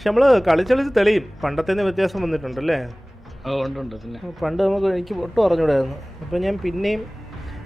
പക്ഷെ നമ്മൾ കളിച്ച് കളിച്ച് തെളിയും. പണ്ടത്തെ വ്യത്യാസം വന്നിട്ടുണ്ടല്ലേ? പണ്ട് നമുക്ക് എനിക്ക് ഒട്ടും അറിഞ്ഞൂടായിരുന്നു. അപ്പൊ ഞാൻ പിന്നെയും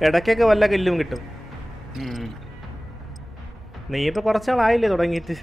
ഇടയ്ക്കൊക്കെ വല്ല കല്ലും കിട്ടും. നീ ഇപ്പൊ കുറച്ചാളായില്ലേ തുടങ്ങിയിട്ട്.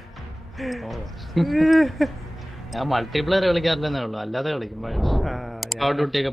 ഞാൻ മൾട്ടിപ്ലെയർ കളിക്കാറില്ലെന്നേ ഉള്ളൂ. അല്ലാതെ കളിക്കും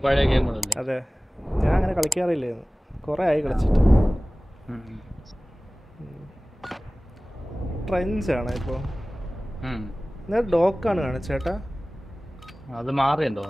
പഴയ ഗെയിമുകളല്ലേ അതെ. ഞാൻ അങ്ങനെ കളിക്കാറില്ലായിരുന്നു. കുറെ ആയി കളിച്ചിട്ട്. ട്രെൻഡ്സ് ട്രെൻസ് ആണ് ഇപ്പോൾ ഞാൻ ഡോക്കാണ് കാണിച്ചേട്ടാ അത് മാറിയുണ്ടോ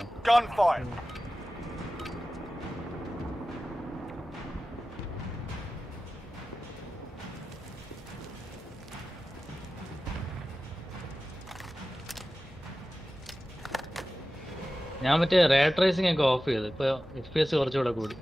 ഞാൻ മറ്റേ റേ ട്രേസിംഗ് ഒക്കെ ഓഫ് ചെയ്തു. ഇപ്പൊ എഫ് പി എസ് കുറച്ചുകൂടെ കൂടി.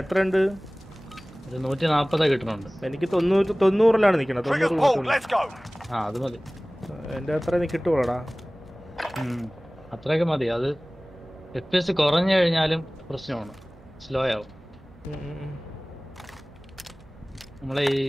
എത്ര ഉണ്ട് നൂറ്റി നാപ്പതാ കിട്ടണുണ്ട്. എനിക്ക് തൊണ്ണൂറ് തൊണ്ണൂറിലാണ് നിക്കണത്. തൊണ്ണൂറ്. ആ അത് മതി. എന്റെ അത്ര നീ കിട്ടുള്ളടാ ഉം. അത്രയൊക്കെ മതി. അത് എഫ് പി എസ് കുറഞ്ഞു കഴിഞ്ഞാലും പ്രശ്നമാണ്. സ്ലോ ആവും. നമ്മളെ ഈ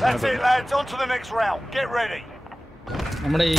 That's it, lads. On the next round. Get ready. നമ്മുടെ ഈ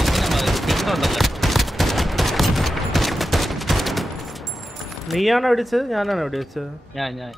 നീയാണോ വെടിച്ചത് ഞാനാണോ വെടിവെച്ചത് ഞാൻ ഞാൻ.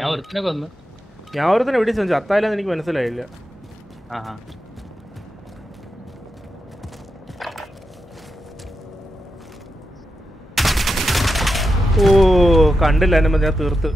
ഞാൻ ഒരുത്തിനെ കൊന്ന്. ഞാൻ ഒരുത്തിനെ പിടിച്ചു ചത്തായാലും എനിക്ക് മനസ്സിലായില്ല. ഓ കണ്ടില്ല എന്നെ ഞാൻ തീർത്ത്.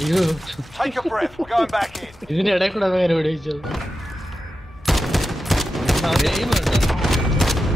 അയ്യോ. കൂടെ a breath.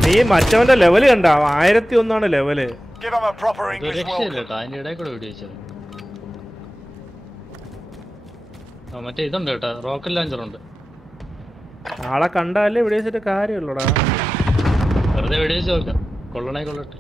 നീ മറ്റവന്റെ ലെവൽ കണ്ട? ആയിരത്തി ഒന്നാണ് ലെവൽ മറ്റേ ഇതുണ്ട് കേട്ടോ. റോക്കറ്റ് ലാഞ്ചർ ഉണ്ട്. ആളെ കണ്ടാലേ വെടിവെച്ചിട്ട് കാര്യമുള്ളടാ. വെറുതെ വെടിവെച്ച് നോക്കാം. കൊള്ളണേ കൊള്ളട്ടെ.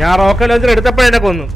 ഞാൻ റോക്കറ്റ് ലോഞ്ചർ എടുത്തപ്പോഴേ എന്നെ കൊന്നു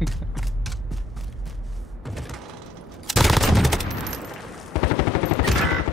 Take a നീ breath. ചത്തല്ല.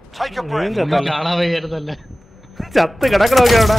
ഒന്നും കാണാൻ വയ്യായിരുന്നല്ലേ ചത്ത് കിടക്കണമൊക്കെ അവിടെ?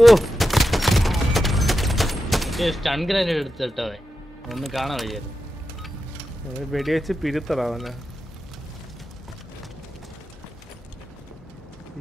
ഓ. സ്റ്റൺ ഗ്രനേഡ് എടുത്തിട്ടോ ഒന്ന് കാണാൻ വയ്യായിരുന്നു. വെടിവെച്ച് പിരുത്തടാ അവനെ.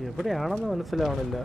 എവിടെയാണെന്ന് മനസ്സിലാവണില്ല.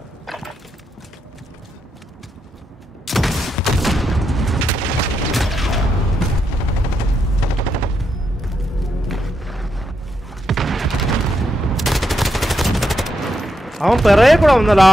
അവൻ പിറകെ കൂടെ വന്നടാ.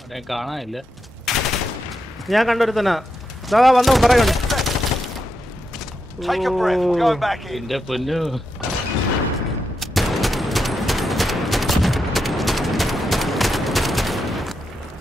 അവിടെ കാണാനില്ല. ഞാൻ കണ്ടൊരുത്തനാ. ദാ വന്നു പറയുന്നു Take a breath. We're going back in. എന്റെ പൊന്നു.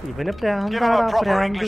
ഇവന് Give പ്രാന്താടാ പ്രാന്ത്.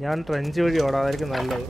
ഞാൻ ട്രഞ്ച് വഴി ഓടാതായിരിക്കും നല്ലത്.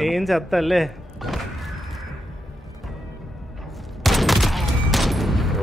മെയിൻ ചത്തല്ലേ?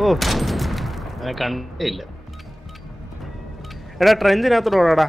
ഓ. next എടാ ട്രെഞ്ചിനകത്തോട് ഓടാടാ.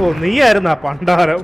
ഓ നീയായിരുന്ന പണ്ടാരം.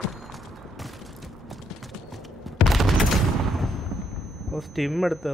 ഓ സ്റ്റിം എടുത്ത്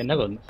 എന്നെ കൊന്നു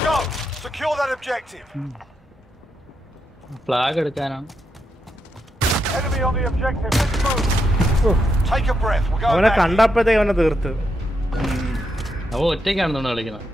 Go. Secure that objective. Flag എടുക്കാനാണ് Enemy on the objective. Let's move. Take a breath. We're going അവനെ back കണ്ടപ്പോഴത്തേക്ക് അവനെ തീർത്ത് അപ്പൊ ഒറ്റയ്ക്കാണ് തോന്നുന്നു കളിക്കുന്നത്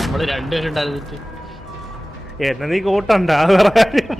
നമ്മൾ രണ്ടുപേരുണ്ടായിരുന്നിട്ട് എന്നെ നീ കൂട്ടണ്ട അത് വേറെ കാര്യം.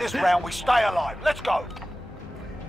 This round, we stay alive. Let's go.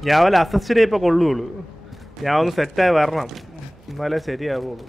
ഞാൻ വല്ല അസിസ്റ്റിനെ ഇപ്പൊ കൊള്ളുള്ളൂ. ഞാൻ ഒന്ന് സെറ്റായി വരണം. എന്നാലേ ശരിയാവുള്ളൂ.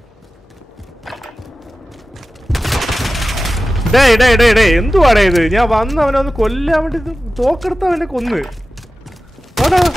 ഡേ ഡേ ഡേ ഡേ എന്തുവാടേ ഇത്? ഞാൻ വന്ന് അവനെ ഒന്ന് കൊല്ലാൻ വേണ്ടി തോക്കെടുത്ത അവനെ കൊന്ന്. ആടാ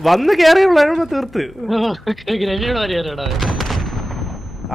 വന്ന് കയറിയുള്ള അതിനൊന്ന് തീർത്ത്.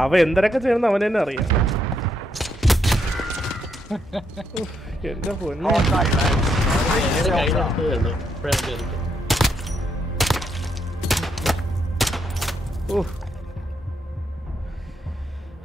അവ എന്തരൊക്കെ ചെയ്യണമെന്ന് അവനെന്നെ അറിയാം.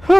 ഹോ,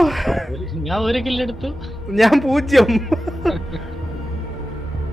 ഒരു- ഞാൻ ഒരു കില്ലെടുത്തു ഞാൻ പൂജ്യം.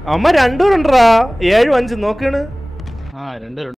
അമ്മ രണ്ടൂരുണ്ടാ? ഏഴും അഞ്ചും നോക്കണ്. ആ രണ്ടുപേരും